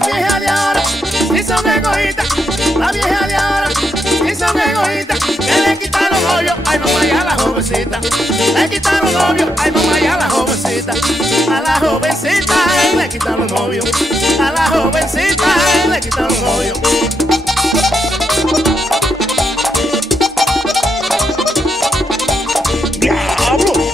la vieja de ahora, y son egoístas, la vieja de ahora, y son egoístas, que le quitaron novio, ay mamá y a la jovencita, le quitaron novio, ay mamá y a la jovencita, a la jovencita le quitaron novio, a la jovencita.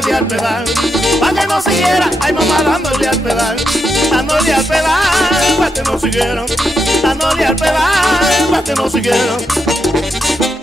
dándole al pedal. Pa' que no siguiera, ay mamá dándole al pedal. Dándole al pedal, pa' que no siguiera. Dándole al pedal, pa' que no siguiera.